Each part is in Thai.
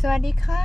สวัสดีค่ะ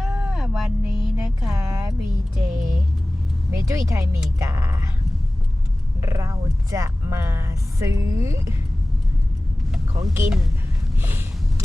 วันนี้นะคะ BJ เมจุยไทยเมกา เราจะมาซื้อ ของกิน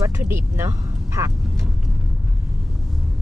วัตถุดิบเนาะผัก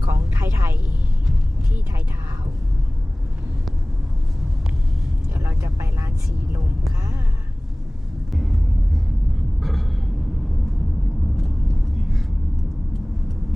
ของไทยๆ ที่ไทยทาว เดี๋ยวเราจะไปร้านสีลมค่ะ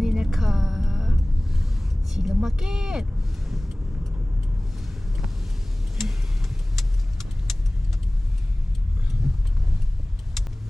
นี่นะคะ สีลมมาร์เก็ต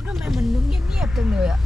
ทำไมมันนุ่มเงียบๆจังเลยอะ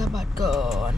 ระบาดก่อน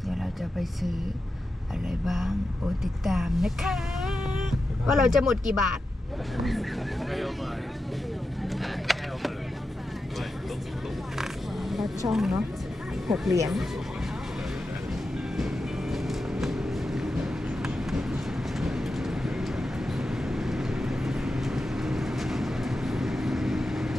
เดี๋ยวเรา จะไปซื้ออะไรบ้างโปรดติดตามนะคะ ว่าเราจะหมดกี่บาท รัดช่องเนาะหกเหรียญ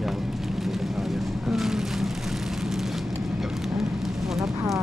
อยังมีราคาเยอะืมอะโหระพา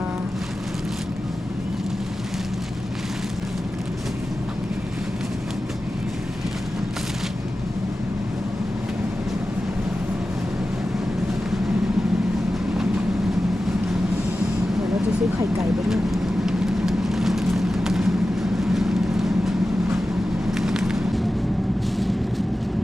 เดี๋ยวเราจะ ซื้อไข่ไก่ไปเนี่ย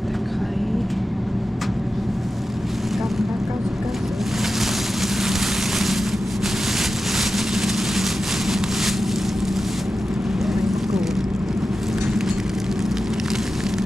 ตะไคร้กำละเก้าสิบเก้าบาทใบมะกรูด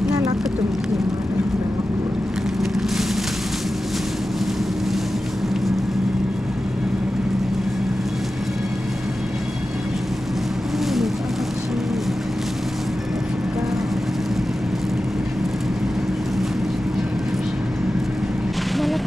น่ารักกระจุมเขียวมากเลยใบมะกรูด นี่มีข้าวผัดชีเก้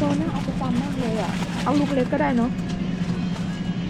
ามะละกอน่าเอาไปตำมากเลยอะ เอาลูกเล็กก็ได้เนาะ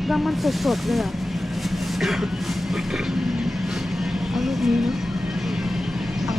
ดำมันสดๆเลยอะ เอาลูกนี้เนาะเอา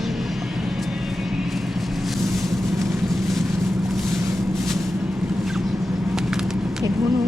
เห็นหัวหนู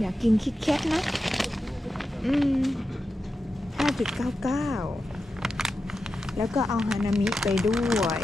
อยากกินคิดแคทนะ อืมห้าจุดเก้าเก้าแล้วก็เอาฮานามิไปด้วย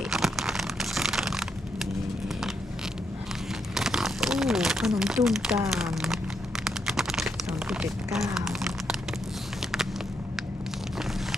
โอ้ขนมจุ้มกามสองจุดเจ็ดเก้า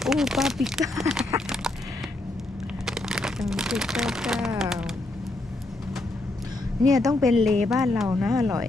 โอ้ปาปิก้าสองจุดเก้าเก้าเนี่ยต้องเป็นเลบ้านเรานะอร่อย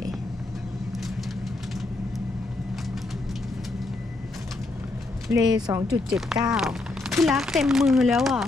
เลสองจุดเจ็ดเก้าที่รักเต็มมือแล้วอะ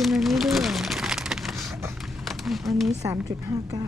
กกินอันนี้ด้วย อันนี้สามจุดห้าเก้า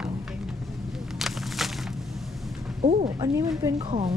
โอ้ อันนี้มันเป็นของ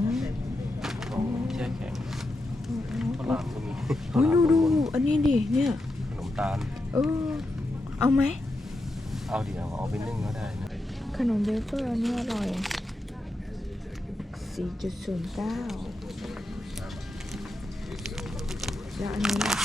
ของแช่แข็งข้าวหลามก็มีโอ้ยดูดูอันนี้ดิ เนี่ย ขนมตาล เออ เอาไหม เอาเดี๋ยวเอาไปนึ่งก็ได้นะขนมเบเกอร์อันนี้อร่อยสี่จุดศูนย์เก้าแล้วอันนี้ล่ะ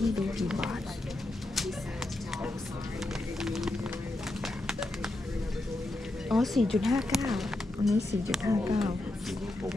นี่ดูกี่บาทอ๋อสี่จุดห้าเก้าอันนี้สี่จุดห้าเก้าผง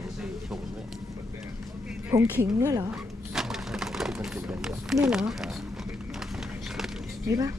ชงด้วยผงขิงด้วยเหรอที่มันเป็นแบบนี่เหรอ นี่ปะ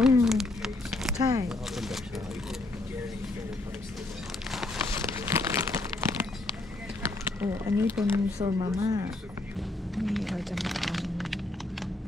อืม ใช่เป็นแบบชาโอ้อันนี้เป็นโซนมาม่า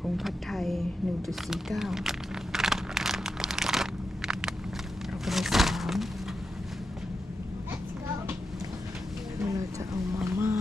งผัดไทย 1.49 เราไปในสามเราจะเอามาม่า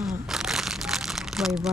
ไว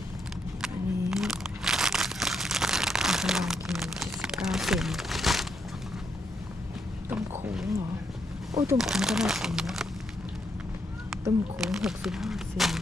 ๆ อันนี้กราจะลองกิน79เซนต้มโขงเหรอ โอ้ต้มโขงก็ได้กินนะต้มโขง65เซน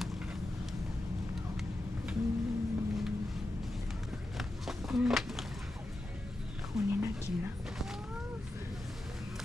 กินนะ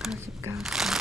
99เซน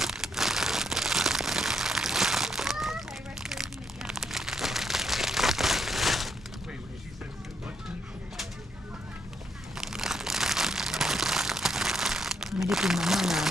ไม่ได้กินมาม่านาน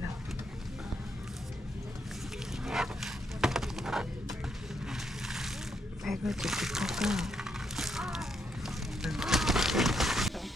แหละแพ็คละเจ็ดสิบเก้าเก้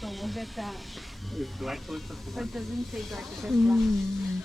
า So we'll get that. But it doesn't say dark, it อื says black. ม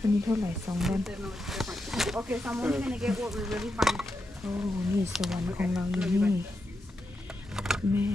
อันนี้เท่าไหร่สองดอน They know it's different. Okay, so I'm only gonna get what we really find. โอ้นี่สวรรค์ของเราอยู่นี่ แม่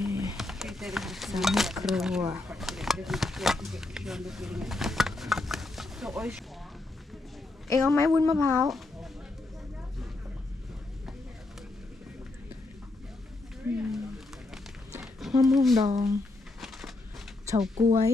Okay, then it has สามีครัว So oyster. เองเอาไหมวุ้นมะพร้าวอืมมะม่วงดอง เฉาก๊วย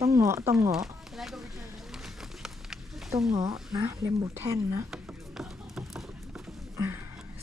ต้องเงาะต้องเงาะต้องเงาะนะเลมบูแท่นนะ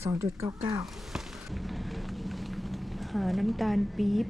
สองจุดเก้าเก้าหาน้ำตาลปี๊บ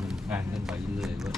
มันการกันไปเรื่อยเว้ย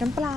น้ำปลา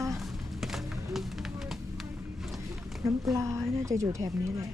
น้ำปลา น่าจะอยู่แถบนี้แหละ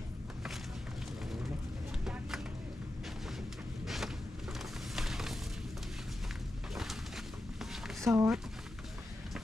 ซอส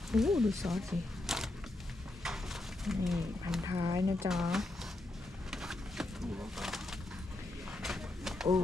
โอ้ดูซอสสิ นี่พันท้ายนะจ๊ะ โอ้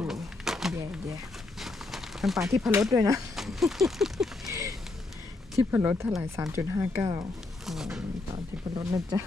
แย่แย่น้ำปลาที่พรสด้วยนะ ที่พรสเท่าไหร่สามจุดห้าเก้าตอนที่พรสนะจ๊ะ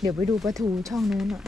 เดี๋ยวไปดูปลาทูช่องนู้นอะ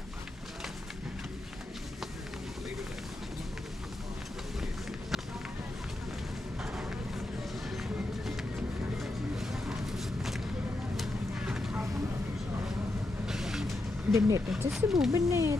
บนเน็ตจะสบู่เบนเน็ต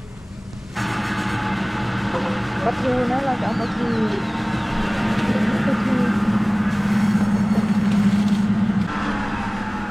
ปลาทูนะเราจะเอาปลาทูปลาทู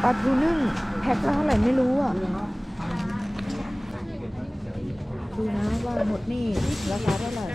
ปลาทูนึ่งแพ็คละเท่าไหร่ไม่รู้อะดูนะว่าหมดนี่ราคาเท่าไหร่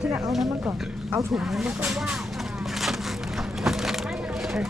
ที่เราเอานั้นมาก่อน เอาถุงนั้นมาก่อนเออ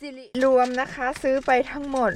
สิ รวมนะคะซื้อไปทั้งหมด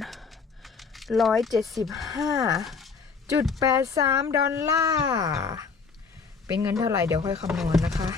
175.83 ดอลลาร์ เป็นเงินเท่าไหร่เดี๋ยวค่อยคำนวณนะคะ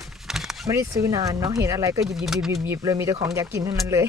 ไม่ได้ซื้อนานเนาะเห็นอะไรก็หยิบหยิบหยิบหยิบหยิบเลยมีแต่ของอยากกินทั้งนั้นเลย